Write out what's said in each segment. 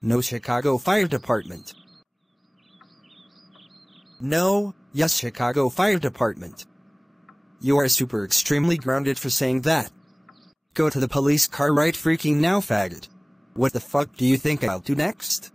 No Chicago Fire Department. No, yes Chicago Fire Department. You are super extremely grounded for saying that. Go to the police car right freaking now faggot. What the fuck do you think I'll do next?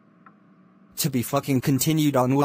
To be fucking continued on